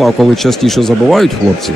А коли частіше забувають хлопці.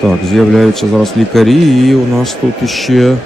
Так, з'являються зараз лікарі, і у нас тут іще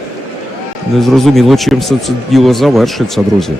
незрозуміло, чим все це діло завершиться, друзі.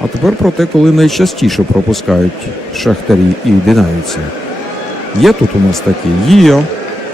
А тепер про те, коли найчастіше пропускають шахтарі і динамівці. Є тут у нас такі? Є.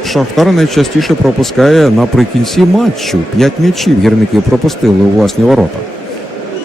Шахтар найчастіше пропускає наприкінці матчу. П'ять м'ячів гірники пропустили у власні ворота.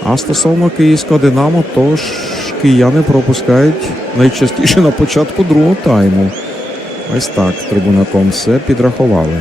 А стосовно київського Динамо, то ж кияни пропускають найчастіше на початку другого тайму. Ось так трибунаком все підрахували.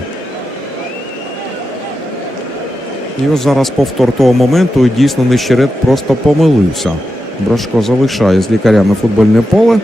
І ось зараз повтор того моменту і дійсно Нещерет просто помилився. Брашко залишає з лікарями футбольне поле.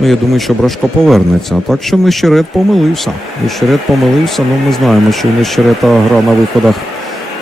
Ну, я думаю, що Брашко повернеться. Так що Нещерет помилився. Нещерет помилився. Ну, ми знаємо, що у Нещерета гра на виходах,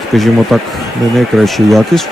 скажімо так, не найкраща якість.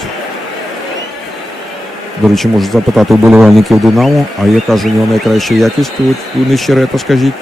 До речі, можу запитати вболівальників Динамо, а яка ж у нього найкраща якість у, у Нещерета, скажіть.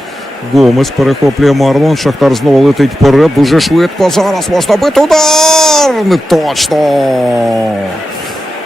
Гомес перехоплює Марлон. Шахтар знову летить вперед. Дуже швидко. Зараз можна бити удар. Не точно.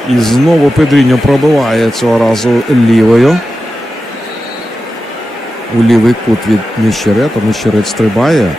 І знову Педріньо пробиває цього разу лівою. У лівий кут від Нещерета. Нещерет стрибає.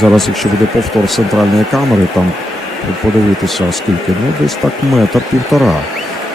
Зараз, якщо буде повтор центральної камери, там подивитися, скільки, ну десь так метр півтора.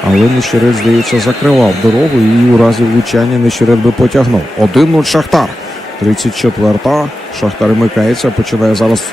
Але Нещерет, здається, закривав дорогу і у разі влучання Нещерет би потягнув. 1-0 Шахтар. 34-та. Шахтар вмикається. Починає зараз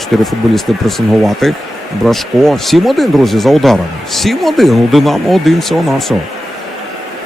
чотири футболісти пресингувати. Брашко. 7-1, друзі, за ударами. 7-1. У Динамо 1 всього на всього.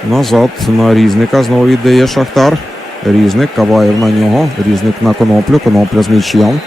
Назад на Різника. Знову віддає Шахтар. Різник. Каваєв на нього. Різник на коноплю. Конопля з м'ячем.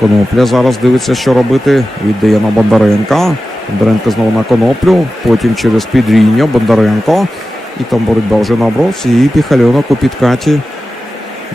Конопля зараз дивиться, що робити. Віддає на Бондаренка. Бондаренко знову на коноплю. Потім через Підріньо. Бондаренко. І там боротьба вже на бровці. І Піхальонок у підкаті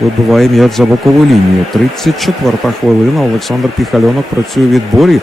вибиває м'яч за бокову лінію. 34-та хвилина. Олександр Піхальонок працює у відборі.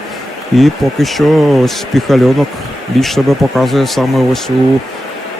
І поки що ось Піхальонок більш себе показує саме ось у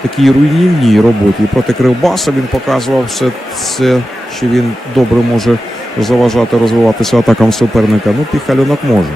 такій руйнівній роботі. Проти Кривбаса він показував все це, що він добре може заважати розвиватися атакам суперника. Ну, Піхальонок може.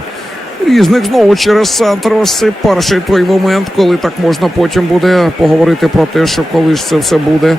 Різник знову через центр. Ось перший той момент, коли так можна потім буде поговорити про те, що коли ж це все буде.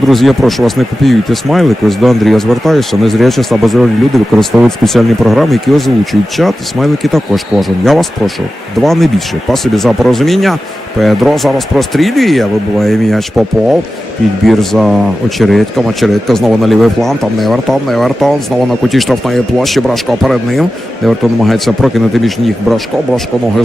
Друзі, я прошу вас, не копіюйте смайлик. Ось до Андрія звертаюся. Незрячі базарні люди використовують спеціальні програми, які озвучують чат. Смайлики також кожен. Я вас прошу. Два не більше. Пасибі за порозуміння. Педро зараз прострілює. Вибиває м'яч Попов. Підбір за очередьком. Очередька знову на лівий фланг. Там Невертон. Невертон. Знову на куті штрафної площі. Брашко перед ним. Невертон намагається прокинути між ніг Брашко. Брашко ноги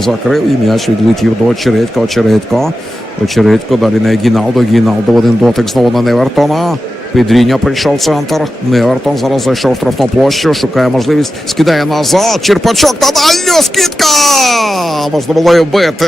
закрив. І м'яч відлетів до очередька. Очередько. Очередько. Далі на Гіналдо. Гіналдо один дотик знову на Невертона. Підріння прийшов центр. Невертон зараз зайшов в штрафну площу. Шукає можливість. Скидає назад. Черпачок на дальню. Скидка! Можна було і вбити.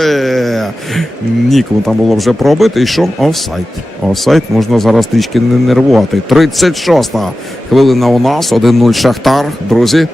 Нікому там було вже пробити. І що? Офсайд. Офсайд можна зараз трішки не нервувати. 36-та хвилина у нас. 1-0 Шахтар. Друзі.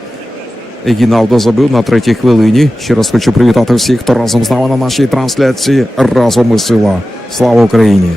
Егіналдо забив на третій хвилині. Ще раз хочу привітати всіх, хто разом з нами на нашій трансляції. Разом ми сила. Слава Україні!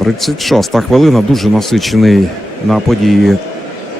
36-та хвилина. Дуже насичений на події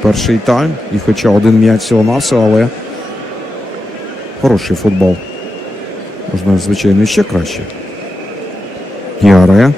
перший тайм. І хоча один м'яч всього навсього, але хороший футбол. Можна, звичайно, ще краще. Кіаре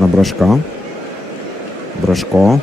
на Брашка. Брашко.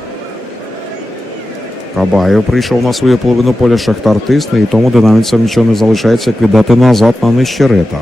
Кабаєв прийшов на свою половину поля Шахтар тисне, і тому динамівцям нічого не залишається, як віддати назад на Нещерета.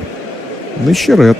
Нещерет.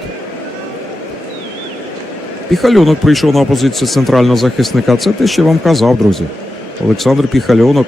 Піхальонок прийшов на позицію центрального захисника. Це те, що я вам казав, друзі. Олександр Піхальонок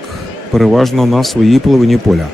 переважно на своїй половині поля.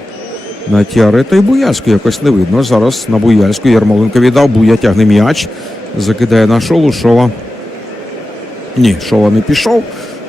На Тіарета і Буяльську якось не видно. Зараз на Буяльську Ярмоленко віддав. Буя тягне м'яч. Закидає на шолу. Шола. Ні, Шола не пішов.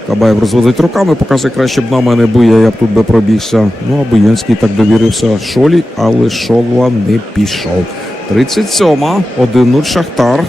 Кабаєв розводить руками, показує краще б на мене Буя, я б тут би пробігся. Ну, а Буянський так довірився Шолі, але Шола не пішов. 37-ма, 1-0 Шахтар.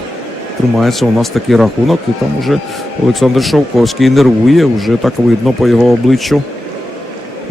Тримається у нас такий рахунок, і там уже Олександр Шовковський нервує, вже так видно по його обличчю.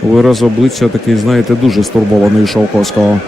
Вираз обличчя такий, знаєте, дуже стурбований Шовковського.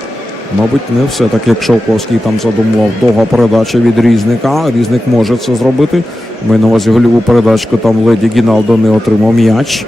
Мабуть, не все так, як Шовковський там задумував. Довга передача від різника. Різник може це зробити. Ми на увазі гольову передачку там леді Гіналдо не отримав м'яч.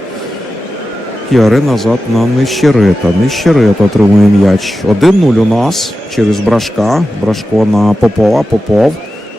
Кіаре назад на Нещерета. Нещерета отримує м'яч. 1-0 у нас через Брашка. Брашко на Попова. Попов.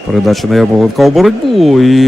Передача на Ярмоленка у боротьбу. І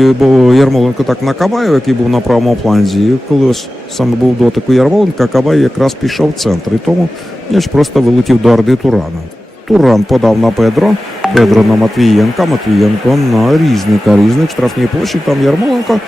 Ярмоленко так на Кабаю, який був на правому фланзі. І коли саме був дотик у Ярмоленка, Кабай якраз пішов в центр. І тому м'яч просто вилетів до Орди Турана. Туран подав на Педро. Педро на Матвієнка. Матвієнко на різника. Різник в штрафній площі. Там Ярмоленко.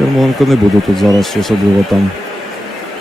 Ярмоленко не буде тут зараз, особливо там.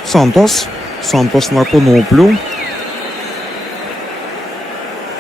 Сантос. Сантос на коноплю.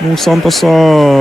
Ну, Сантоса,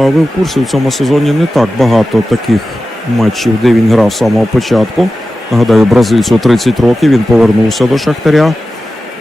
ви в курсі в цьому сезоні не так багато таких матчів, де він грав з самого початку. Нагадаю, бразильцю 30 років, він повернувся до Шахтаря.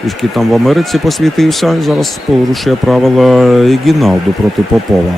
Трішки там в Америці посвітився. Зараз порушує правила Ігіналду проти Попова.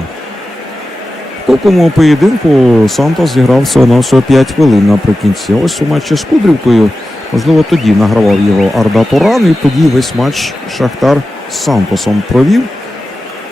В такому поєдинку Сантос зіграв всього на всього 5 хвилин наприкінці. Ось у матчі з Кудрівкою, можливо, тоді награвав його Арда Туран, і тоді весь матч Шахтар з Сантосом провів.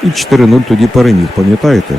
І 4-0 тоді переміг, пам'ятаєте?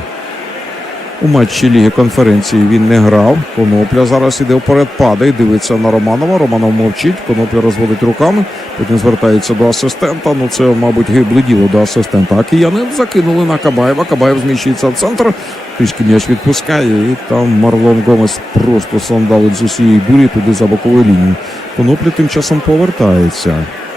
У матчі Ліги конференції він не грав. Конопля зараз іде вперед, падає, дивиться на Романова. Романов мовчить, Конопля розводить руками, потім звертається до асистента. Ну це, мабуть, гибле діло до асистента. А кияни закинули на Кабаєва. Кабаєв зміщується в центр. Трішки м'яч відпускає, і там Марлон Гомес просто сандалить з усієї бурі туди за бокову лінію. Конопля тим часом повертається.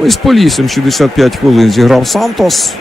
Ось по лісом 65 хвилин зіграв Сантос.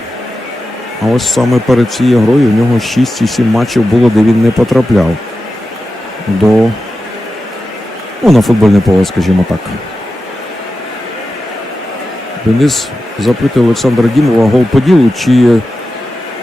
А ось саме перед цією грою у нього 6-7 матчів було, де він не потрапляв до. Ну, на футбольне поле, скажімо так. Денис запитує Олександра Дімова гол по ділу, чи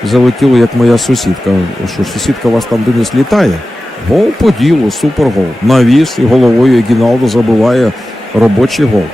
залетіло як моя сусідка. Що сусідка у вас там Денис літає? Гол по ділу, супергол. Навіс і головою Гіналдо забиває робочий гол.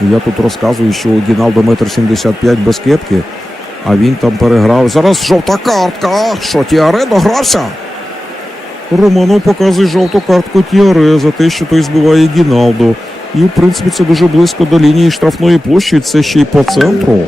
Я тут розказую, що Гіналдо метр 75 без кепки, а він там переграв. Зараз жовта картка. Що Тіаре догрався? Романов показує жовту картку Тіаре за те, що той збиває Гіналдо. І, в принципі, це дуже близько до лінії штрафної площі. Це ще й по центру.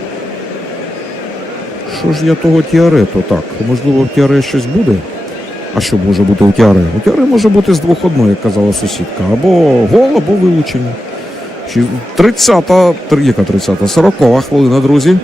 Що ж я того Тіаре, то так? Можливо, в Тіаре щось буде? А що може бути у Тіаре? У Тіаре може бути з двох одно, як казала сусідка. Або гол, або вилучення. 30-та, яка 30-та? 40-та хвилина, друзі.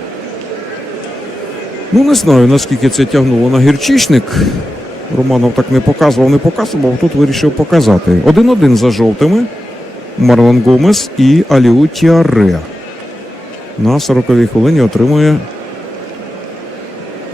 Ну, не знаю, наскільки це тягнуло на гірчичник. Романов так не показував, не показував, тут вирішив показати. 1-1 за жовтими. Марлон Гомес і Аліу Тіаре. На 40-й хвилині отримує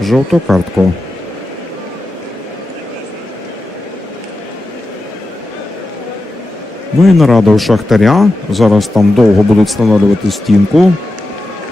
жовту картку. Ну і нарада у Шахтаря. Зараз там довго будуть встановлювати стінку.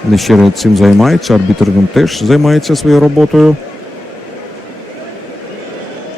Нещиро цим займається, арбітр ним теж займається своєю роботою.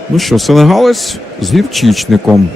Ну що, Сенегалець з гірчичником.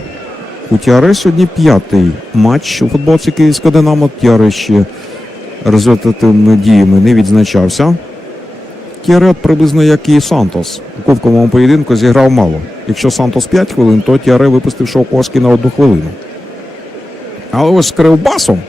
У Тіаре сьогодні п'ятий матч у футболці Київського Динамо. Тіаре ще результативними діями не відзначався. Тіаре приблизно як і Сантос. У ковковому поєдинку зіграв мало. Якщо Сантос 5 хвилин, то Тіаре випустив Шовковський на одну хвилину. Але ось Кривбасом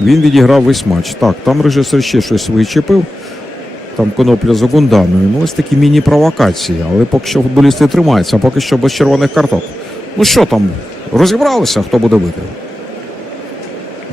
він відіграв весь матч. Так, там режисер ще щось вичепив. Там конопля за Гунданою. Ну, ось такі міні-провокації. Але поки що футболісти тримаються, а поки що без червоних карток. Ну що там, розібралися, хто буде бити?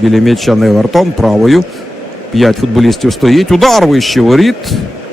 Біля м'яча Невертон правою. П'ять футболістів стоїть. Удар вище воріт.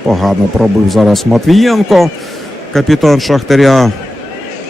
Погано пробив зараз Матвієнко. Капітан Шахтаря.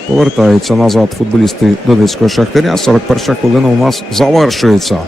Повертаються назад футболісти Донецького Шахтаря. 41 хвилина у нас завершується.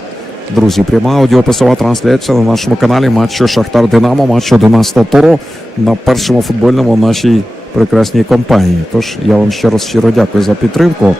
Друзі, пряма аудіописова трансляція на нашому каналі матчу Шахтар Динамо, матч 11 туру на першому футбольному нашій прекрасній компанії. Тож я вам ще раз щиро дякую за підтримку.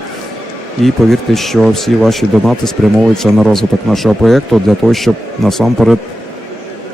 І повірте, що всі ваші донати спрямовуються на розвиток нашого проєкту для того, щоб насамперед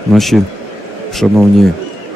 наші шановні,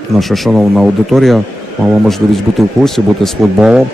наша шановна аудиторія мала можливість бути в курсі, бути з футболом.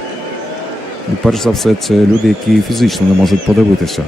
І перш за все, це люди, які фізично не можуть подивитися.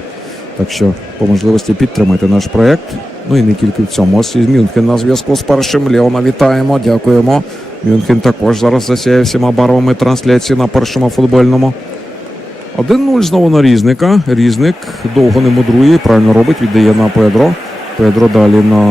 Так що по можливості підтримайте наш проект. Ну і не тільки в цьому. Ось із Мюнхен на зв'язку з першим. Леона вітаємо, дякуємо. Мюнхен також зараз засяє всіма барвами трансляції на першому футбольному. 1-0 знову на різника. Різник довго не мудрує, правильно робить, віддає на Педро. Педро далі на,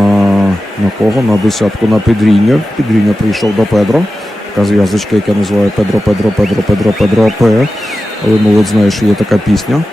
на кого? На десятку на Педріньо. Педріньо прийшов до Педро. Така зв'язочка, яка називає Педро, Педро, Педро, Педро, Педро, П. Але молодь знає, що є така пісня.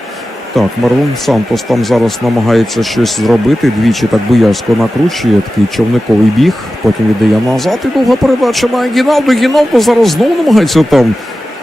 Так, Марлон Сантос там зараз намагається щось зробити. Двічі так боязко накручує, такий човниковий біг, потім віддає назад. І довга передача на Гіналду. Гіналду зараз знову намагається там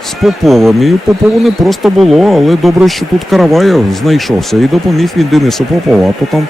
з Поповим. І Попову не просто було, але добре, що тут Караваєв знайшовся і допоміг він Денису Попову. А то там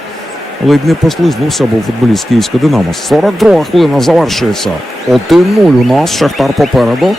ледь не послизнувся, був футболіст Київського Динамо. 42 хвилина завершується. 1-0 у нас. Шахтар попереду.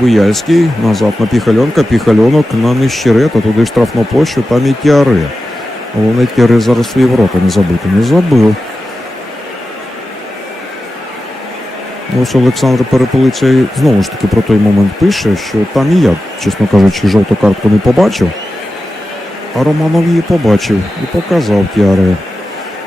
Буяльський назад на Піхальонка, Піхальонок на Нищерета, туди штрафну площу, там і Тіари. Головне Тіари зараз свої ворота не забити. Не забив. Ось Олександр Переполиця знову ж таки про той момент пише, що там і я, чесно кажучи, жовту картку не побачив. А Романов її побачив і показав Тіари.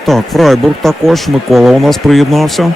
Так, Фрайбург також. Микола у нас приєднався.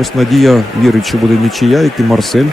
Ось Надія вірить, що буде нічия, як і Марсель.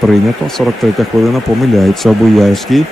Прийнято. 43 хвилина. Помиляється Обуяйський.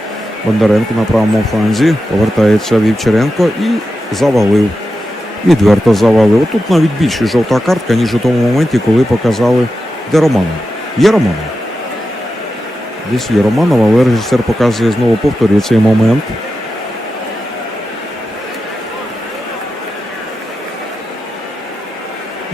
Бондаренко на правому фланзі. Повертається Вівчаренко і завалив. Відверто завалив. Тут навіть більше жовта картка, ніж у тому моменті, коли показали, де Романов. Є Романов? Десь є Романов, але режисер показує знову повторює цей момент.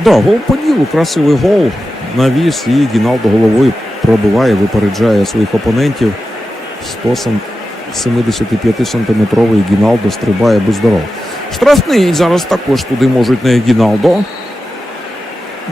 Да, гол по ділу, красивий гол. Навіс і Гіналдо головою пробиває, випереджає своїх опонентів. 175 сантиметровий Гіналдо стрибає без дорог. Штрафний зараз також туди можуть на Гіналдо.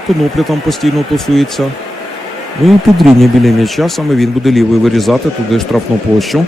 Конопля там постійно тусується. Ну і підрівня біля м'яча. Саме він буде лівою вирізати туди штрафну площу.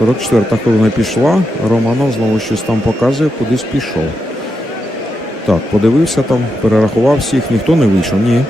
44-та хвилина пішла. Романов знову щось там показує, кудись пішов. Так, подивився там, перерахував всіх, ніхто не вийшов. Ні.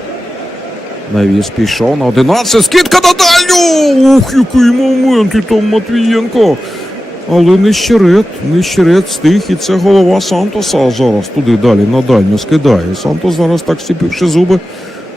Навіс пішов на 11. Скидка на дальню! Ух, який момент і там Матвієнко. Але нещерет, нещерет стих, і це голова Сантоса зараз туди далі на дальню скидає. Сантос зараз так сіпивши зуби,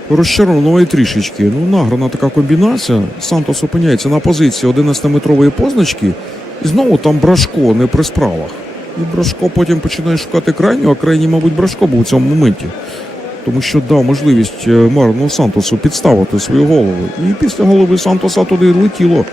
розчаровує трішечки. Ну, награна така комбінація. Сантос опиняється на позиції 11-метрової позначки. І знову там Брашко не при справах. І Брашко потім починає шукати крайню, а крайній, мабуть, Брашко був у цьому моменті. Тому що дав можливість е, Марну Сантосу підставити свою голову. І після голови Сантоса туди летіло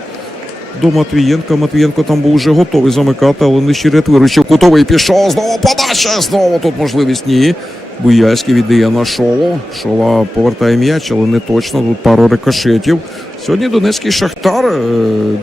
до Матвієнка. Матвієнко там був вже готовий замикати, але нещирет виручив кутовий пішов. Знову подача. Знову тут можливість ні. Буяльський віддає на шоло. Шола повертає м'яч, але не точно. Тут пару рикошетів. Сьогодні Донецький Шахтар е,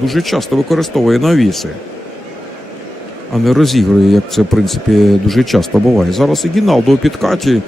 дуже часто використовує навіси. А не розігрує, як це в принципі дуже часто буває. Зараз і Гіналдо у підкаті,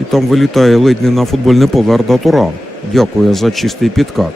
і там вилітає ледь не на футбольне поле Арда Туран. Дякую за чистий підкат.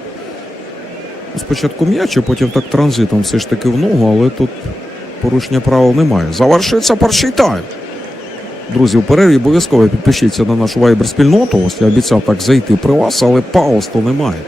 Спочатку м'яч, а потім так транзитом все ж таки в ногу, але тут порушення правил немає. Завершується перший тайм. Друзі, в перерві обов'язково підпишіться на нашу вайбер-спільноту. Ось я обіцяв так зайти при вас, але пауз то немає.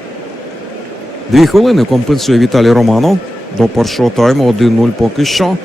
Дві хвилини компенсує Віталій Романов. До першого тайму 1-0 поки що.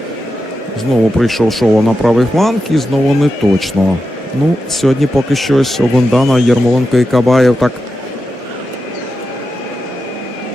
Знову прийшов шоу на правий фланг і знову не точно. Ну, сьогодні поки щось Огундана, Єрмоленко і Кабаєв так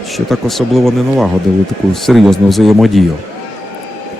ще так особливо не налагодили таку серйозну взаємодію.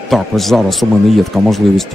Так, ось зараз у мене є така можливість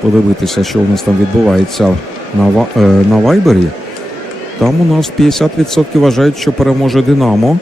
подивитися, що у нас там відбувається на, е, на Вайбері. Там у нас 50% вважають, що переможе Динамо,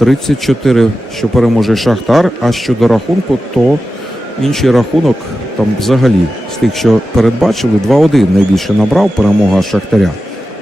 34% що переможе Шахтар. А щодо рахунку, то інший рахунок там взагалі з тих, що передбачили, 2-1 найбільше набрав перемога Шахтаря.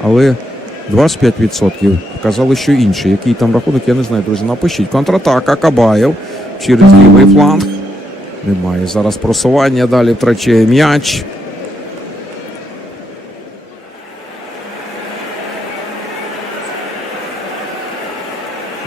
Але 25% казали, що інший. Який там рахунок, я не знаю, друзі. Напишіть. Контратака Кабаєв через лівий фланг. Немає зараз просування. Далі втрачає м'яч.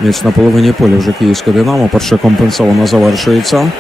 М'яч на половині поля вже київське Динамо. Перша компенсована завершується.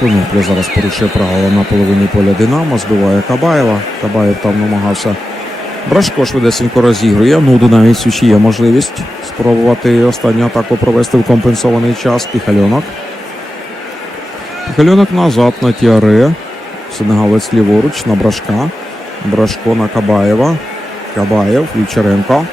Конопля зараз порушує правила на половині поля Динамо, збиває Кабаєва. Кабаєв там намагався. Брашко швидесенько розігрує. Ну, у динамівцю є можливість спробувати останню атаку провести в компенсований час. Піхальонок. Піхальонок назад на Тіаре. Сенегалець ліворуч на Брашка. Брашко на Кабаєва. Кабаєв, Вівчаренко.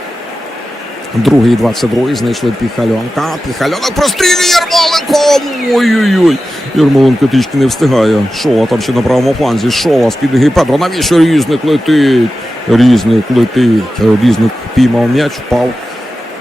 Другий 22-й знайшли Піхальонка. Піхальонок прострілює Ярмоленко. Ой-ой-ой. Ярмоленко трішки не встигає. Шова там ще на правому фланзі. Шова з-під ноги Петро. Навіщо різник летить? Різник летить. Різник піймав м'яч, впав.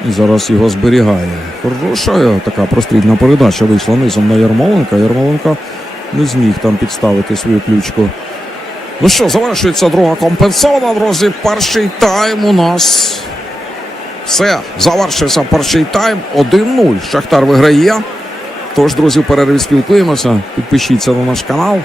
І зараз його зберігає. Хороша така прострільна передача вийшла низом на Ярмоленка. Ярмоленко не зміг там підставити свою ключку. Ну що, завершується друга компенсована, друзі. Перший тайм у нас. Все, завершився перший тайм. 1-0. Шахтар виграє. Тож, друзі, в перерві спілкуємося. Підпишіться на наш канал.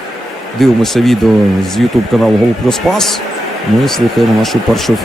Дивимося відео з YouTube каналу Гол Плюс Пас. Ми слухаємо нашу першу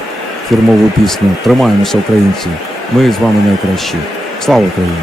фірмову пісню. Тримаємося, українці. Ми з вами найкращі. Слава Україні!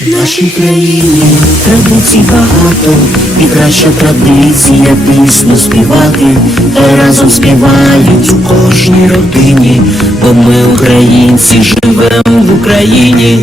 В нашій країні традицій багато, і краща традиція пісню співати, та разом співають у кожній родині, бо ми українці живемо в Україні,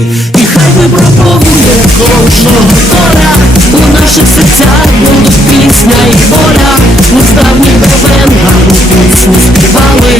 і хай випробовує кожного доля, у наших серцях будуть пісня і воля, ми з давніх давен гарну пісню співали,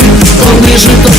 коли жито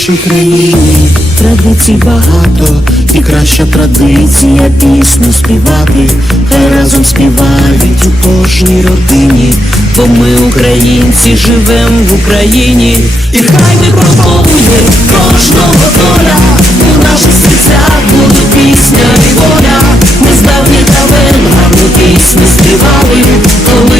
нашій країні. Традицій багато, і краща традиція пісню співати, хай разом співають у кожній родині, бо ми українці живем в Україні, і хай випробовує кожного доля, у наших серцях буде пісня і воля, ми з давніх давен гарну пісню співали, коли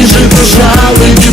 жито жали,